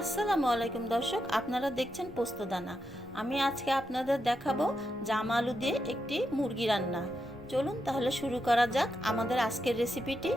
আসসালামু আলাইকুম দর্শক, আপনারা দেখছেন পোস্তদানা। আমি আজকে আপনাদের দেখাবো জাম আলু দিয়ে একটি মুরগি রান্না। চলুন তাহলে শুরু করা যাক আমাদের আজকের রেসিপিটি।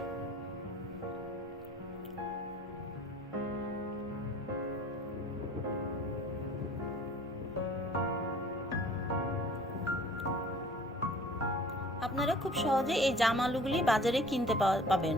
আপনারা খুব সহজে এই জাম আলুগুলি বাজারে কিনতে পাবেন।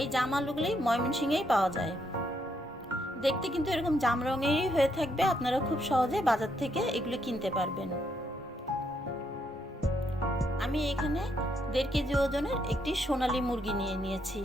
এই জাম আলুগুলি ময়মনসিংহেই পাওয়া যায়। দেখতে কিন্তু এরকম জাম রঙেরই হয়ে থাকবে, আপনারা খুব সহজে বাজার থেকে এগুলো কিনতে পারবেন। আমি এখানে দেড় কেজি ওজনের একটি সোনালী মুরগি নিয়ে নিয়েছি।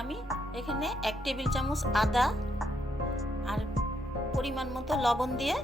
আমি এখানে এক টেবিল চামচ আদা আর পরিমাণ মতো লবণ দিয়ে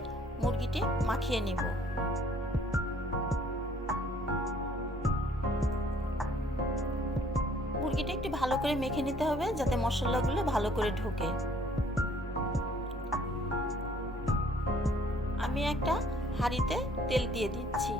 মুরগিটি মাখিয়ে নিব। মুরগিটা একটু ভালো করে মেখে নিতে হবে যাতে মশলাগুলো ভালো করে ঢোকে। আমি একটা হাঁড়িতে তেল দিয়ে দিচ্ছি।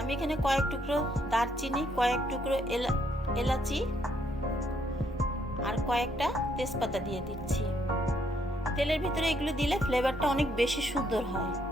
আমি এখানে কয়েক টুকরো দারচিনি, কয়েক টুকরো এলা- এলাচি আর কয়েকটা তেজপাতা দিয়ে দিচ্ছি। তেলের ভিতরে এগুলো দিলে ফ্লেভারটা অনেক বেশি সুন্দর হয়।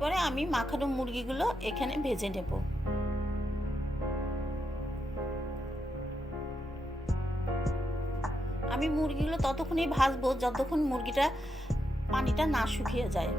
এরপরে আমি মাখানো মুরগিগুলো এখানে ভেজে নেব। আমি মুরগিগুলো ততক্ষণই ভাজবো যতক্ষণ মুরগিটা পানিটা না শুকিয়ে যায়।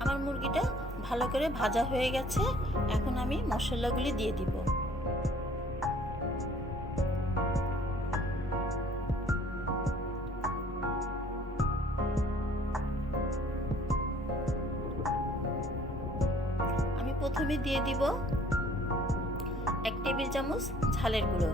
আমার মুরগিটা ভালো করে ভাজা হয়ে গেছে, এখন আমি মশলাগুলি দিয়ে দিব। আমি প্রথমে দিয়ে দিব এক টেবিল চামচ ঝালের গুঁড়ো।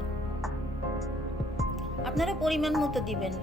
আপনারা পরিমাণ মতো দিবেন,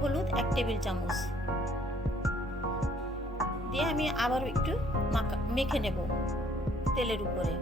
হলুদ এক টেবিল চামচ। দিয়ে আমি আবার একটু মাখা নেব তেলের উপরে।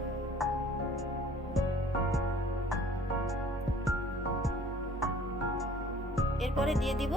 এরপরে দিয়ে দিব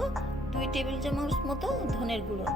দুই টেবিল চামচ মতো ধনের গুঁড়ো।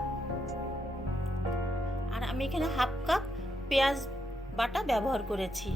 আর আমি এখানে হাফ কাপ পেঁয়াজ বাটা ব্যবহার করেছি।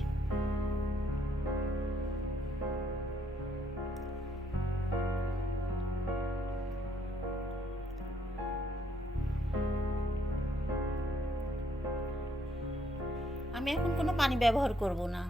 আমি এখন কোনো পানি ব্যবহার করব না।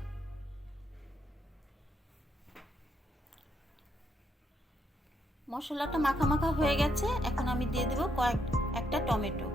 মশলাটা মাখা মাখা হয়ে গেছে, এখন আমি দিয়ে দেব কয়েক, একটা টমেটো।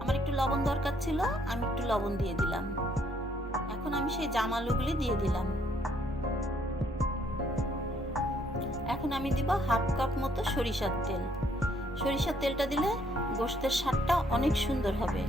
আমার একটু লবণ দরকার ছিল, আমি একটু লবণ দিয়ে দিলাম। এখন আমি সেই জামালুগুলি দিয়ে দিলাম। এখন আমি দিব হাফ কাপ মতো সরিষার তেল। সরিষার তেলটা দিলে গোশতের স্বাদটা অনেক সুন্দর হবে।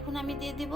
এখন আমি দিয়ে দিব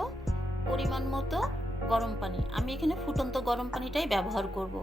পরিমাণ মতো গরম পানি। আমি এখানে ফুটন্ত গরম পানিটাই ব্যবহার করব।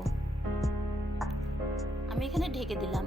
আমি এখানে ঢেকে দিলাম।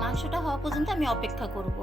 মাংসটা হওয়া পর্যন্ত আমি অপেক্ষা করব।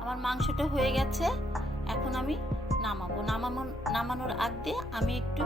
আমার মাংসটা হয়ে গেছে। এখন আমি নামাবো। নামানো নামানোর আগ দিয়ে আমি একটু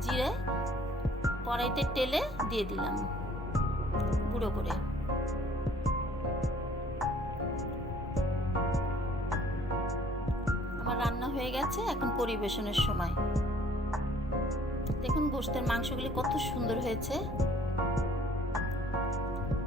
জিরে কড়াইতে তেলে দিয়ে দিলাম। গুঁড়ো করে। হয়ে গেছে এখন পরিবেশনের সময়। দেখুন গোস্তের মাংসগুলি কত সুন্দর হয়েছে।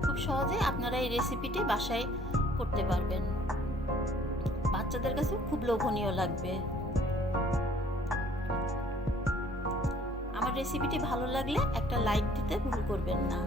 খুব সহজে আপনারা এই রেসিপিটি বাসায় করতে পারবেন। বাচ্চাদের কাছে খুব লোভনীয় লাগবে। আমার রেসিপিটি ভালো লাগলে একটা লাইক দিতে ভুল করবেন না।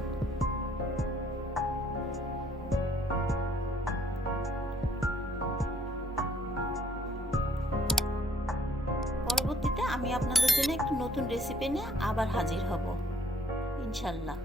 আমি আপনাদের জন্য একটি নতুন রেসিপি নিয়ে আবার হাজির হব। ইনশাল্লাহ।